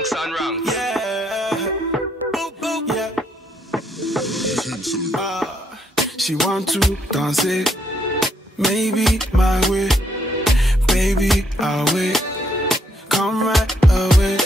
Wrong, son, wrong. Yeah. Boop, boop. Yeah. Ah, she want to dance it. Maybe my way. Baby, I'll wait. Come right away.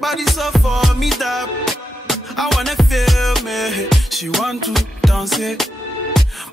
Body so for me that I wanna feel me. She want to dance it.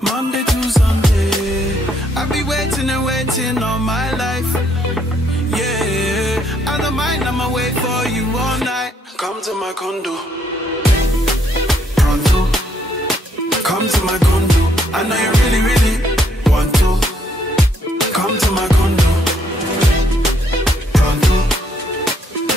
Monday to Sunday. I be waiting and waiting on my to my condo. Pronto. Come to my condo. I know you really, really want to. Come to my condo. Pronto.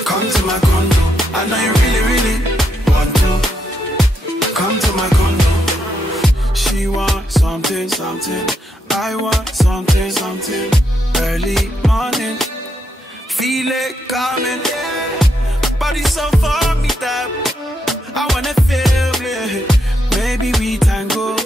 Come to my condo. I know you really, really want to. Come to my condo. She want something, something. I want something, something. Early morning. Feel it coming. Body so Maybe we tango.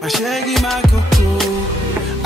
My shaggy, my cocoa.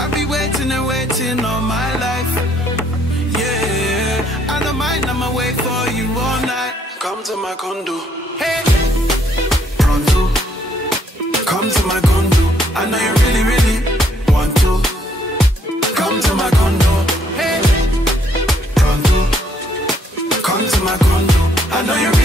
I be waiting and waiting all my life. Yeah, I don't mind, I'ma wait for you all night. Come to my condo. Hey, pronto. Come to my condo. I know you really, really want to. Come to my condo. Hey, pronto. Come to my condo. I know you really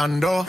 Condo.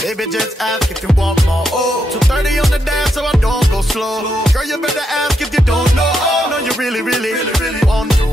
Baby, just ask if you want more. Oh, 230 on the dance, so I don't go slow. Girl, you better ask if you don't know. Oh, no, you really, really, really, really want to.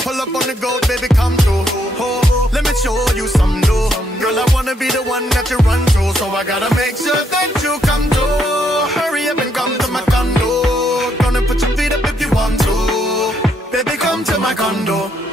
Pull up on the goat, baby, come through. Oh, let me show you some new. Girl, I wanna be the one that you run to, so I gotta make sure that you come through. Hurry up and come to my condo. Gonna put your feet up if you want to. Baby, come to my condo.